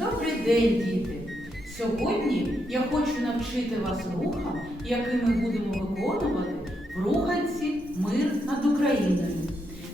Добрий день, діти! Сьогодні я хочу навчити вас рухам, які ми будемо виконувати в руханці Мир над Україною.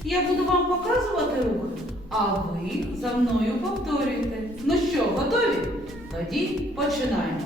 Я буду вам показувати рухи, а ви за мною повторюєте. Ну що, готові? Тоді починаємо.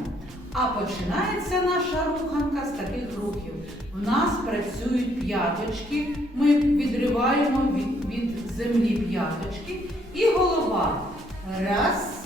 А починається наша руханка з таких рухів. В нас працюють п'яточки, ми відриваємо від, від землі п'яточки і голова. Раз,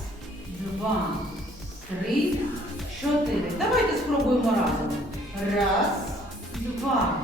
два, три, чотири. Давайте спробуємо разом. Раз, два,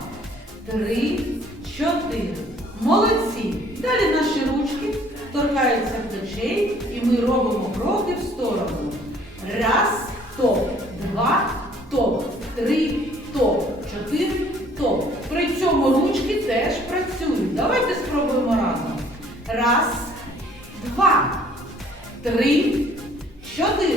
три, чотири. Молодці. Далі наші ручки торкаються плечей і ми робимо кроки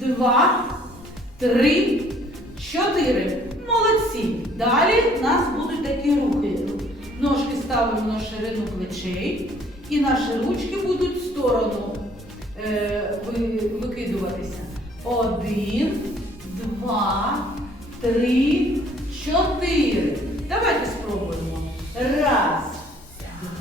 два, три, чотири. Молодці. Далі в нас будуть такі рухи. Ножки ставимо на ширину плечей, і наші ручки будуть в сторону е, ви- викидуватися. Один, два, три, чотири. Давайте спробуємо. Раз,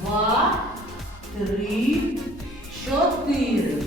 два, три, чотири.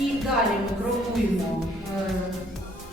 І далі ми крокуємо, е,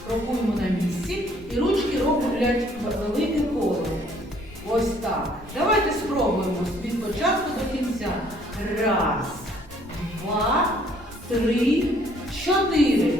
крокуємо на місці і ручки роблять велике коло. Ось так. Давайте спробуємо від початку до кінця. Раз, два, три, чотири.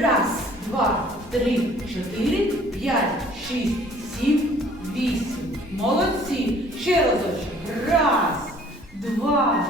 Раз, два, три, чотири, п'ять, шість, сім, вісім. Молодці. Ще разочок. Раз, два,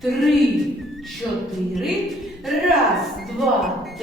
три, чотири.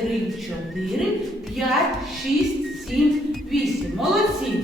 Три, чотири, п'ять, шість, сім, вісім. Молодці.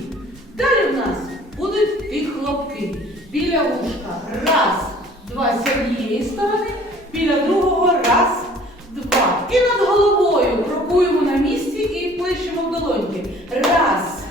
Далі в нас будуть ті хлопки. Біля вушка. Раз, два з однієї сторони, біля другого раз, два. І над головою крокуємо на місці і плещемо в долоньки. Раз,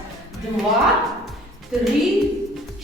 два, три,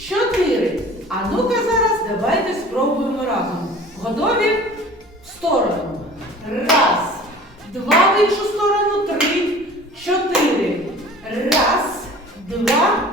чотири. А ну-ка зараз давайте спробуємо разом. Готові? В іншу сторону, три, чотири. Раз, два,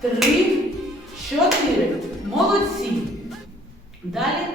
три, чотири. Молодці. Далі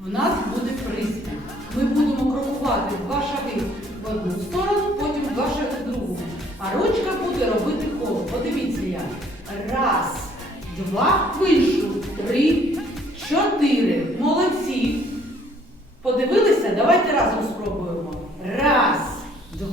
в нас буде приспів. Ми будемо крокувати два шаги в одну сторону, потім два шаги в другу. А ручка буде робити коло. Подивіться як. Раз, два, в іншу, три, чотири. Молодці. Подивилися? Давайте разом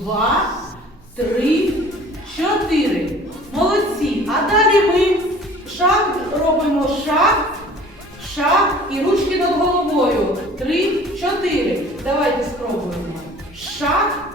два, три, чотири. Молодці. А далі ми шаг робимо шаг, шаг і ручки над головою. Три, чотири. Давайте спробуємо. Шаг,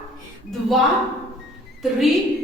два, три,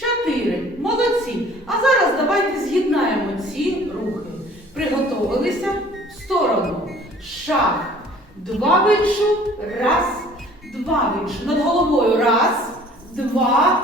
чотири. Молодці. А зараз давайте з'єднаємо ці рухи. Приготовилися в сторону. Шаг. Два в іншу. Раз, два в. Над головою. Раз, два,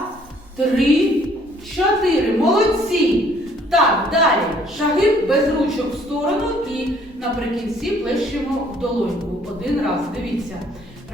три, чотири. Молодці. Так, далі. Шаги без ручок в сторону і наприкінці плещемо в долоньку. Один раз. Дивіться.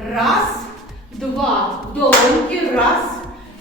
Раз, два. В долоньки. Раз,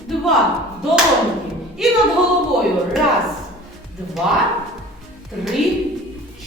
два. В долоньки. І над головою. Раз, два, три,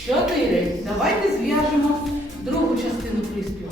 чотири. Давайте зв'яжемо другу частину приспіву.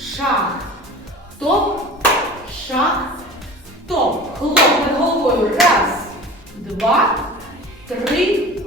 Шаг. Топ. Шаг. Топ. Хлоп над головою. Раз, два, три,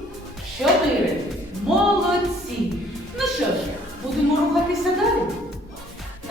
чотири. Молодці. Ну що ж, будемо рухатися далі.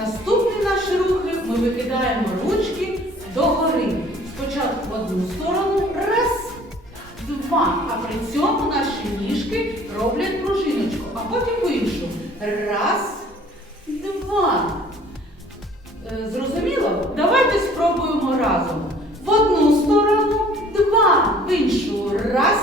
Наступні наші рухи ми викидаємо ручки догори. Спочатку в одну сторону. Раз, два. А при цьому наші ніжки роблять пружиночку, а потім в іншу. Раз, два. Е, Зрозуміло? Давайте спробуємо разом. В одну сторону, два, в іншу. Раз,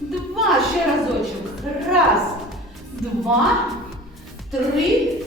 два. Ще разочок. Раз, два, три,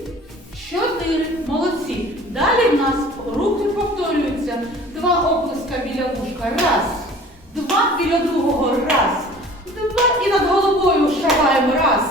чотири. Молодці. Далі в нас рухи повторюються. Два оплеска біля вушка. Раз, два біля другого. Раз, два. І над головою шагаємо. Раз,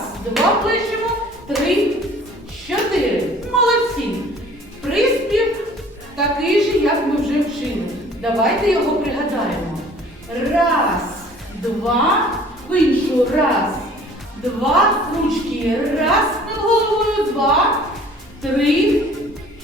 три,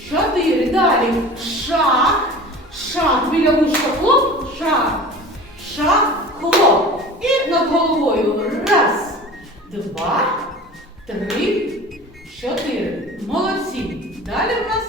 чотири. Далі. Шаг, шаг. Біля вушка хлоп, шаг. Шаг, хлоп. І над головою. Раз, два, три, чотири. Молодці. Далі в нас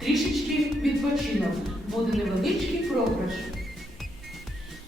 трішечки відпочинок. Буде невеличкий програш.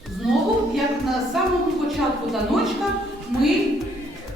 Знову, як на самому початку таночка, ми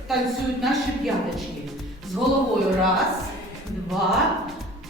танцюють наші п'яточки. З головою раз, два,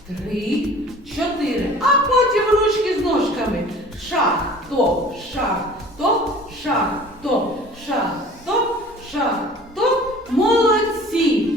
три, чотири. А потім ручки з ножками. Шаг, топ, шаг, топ, шаг, топ, шаг, топ, шаг, топ. Молодці!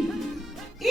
І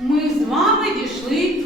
ми з вами дійшли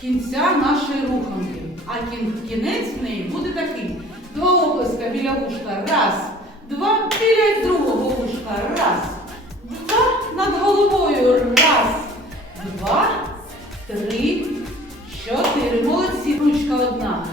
кінця нашої руханки. А кін- кінець в неї буде такий. Два оплеска біля вушка. Раз. Два біля другого вушка. Раз. Два над головою. Два. Три. Чотири. Молодці. Ручка одна.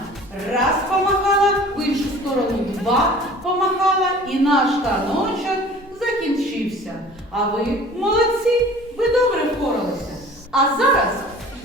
Раз помахала, в іншу сторону два помахала, і наш таночок закінчився. А ви молодці, ви добре впоралися. А зараз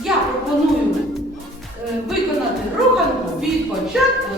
я пропоную е, виконати руханку від початку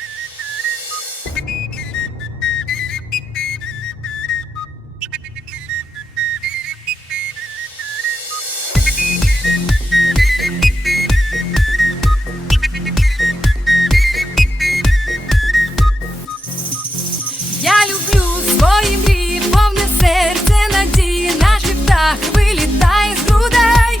Я люблю свої мрії, повне серце надії, наш птах вилітає з грудей.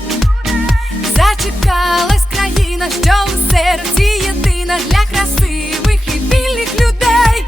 Зачекалась країна, що у серці єдина для красивих і вільних людей.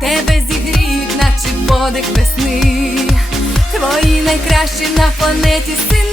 Тебе зігріють, наче подих весни. Твої найкращі на планеті сини.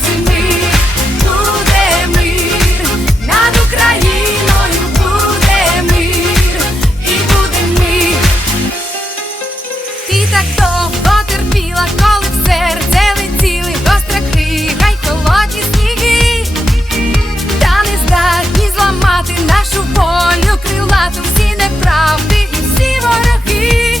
правди і всі вороги,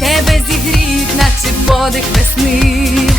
тебе зігріють, наче подих весни,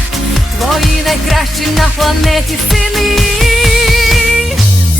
твої найкращі на планеті сини.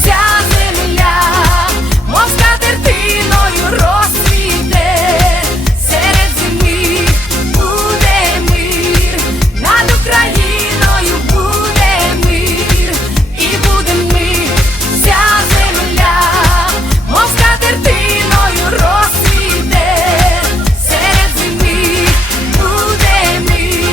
вся земля мов скатертиною